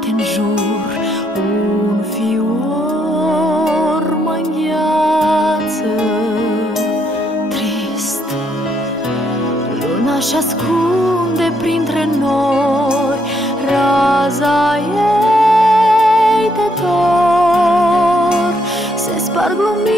Lacrimi și scrum sunt toate în jur Un fior mă îngheață Trist. Luna și ascunde printre nori Raza ei de dor. Se sparg luminile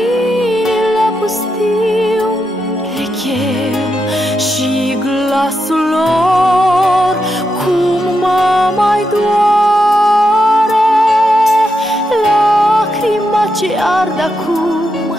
ce arde acum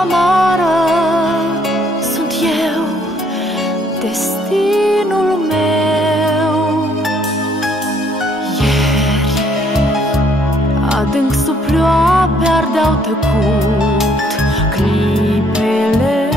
Amară sunt eu Destinul meu. Ieri Adânc sub ploape ardeau tăcut Clipele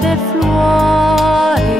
de floare.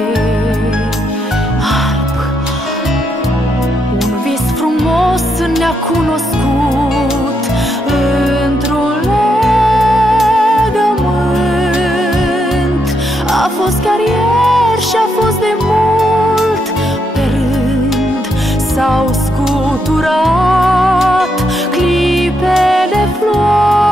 Alb Un vis frumos ne-a cunoscut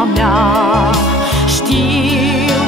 inima mea. Știu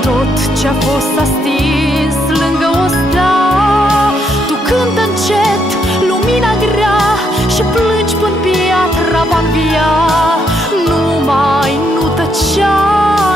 tot ce-a fost a stins lângă o stea Tu cântă încet lumina grea Și plângi până piatra va învia Numai nu tăcea,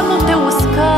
nu te usca.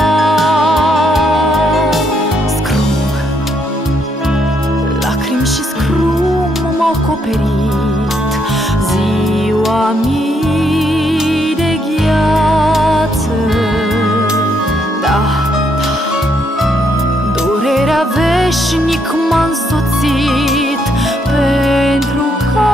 Scrum. Lacrimi și scrum m-au acoperit. Ziua mii veșnic m-a însoțit Pentru că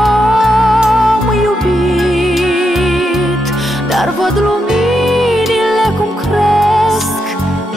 am iubit. Dar văd luminile cum cresc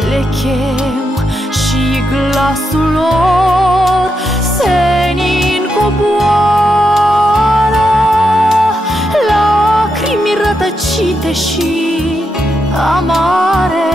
Le chem și glasul lor Senin coboară. Lacrimi rătăcite și amare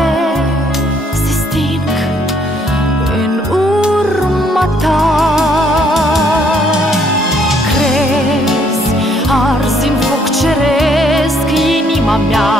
mea.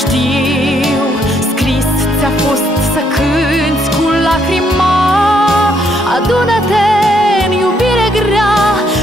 Știu, scris ți-a fost să cânți cu lacrima. Adună-te în iubire grea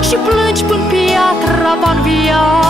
Și plângi până piatra va învia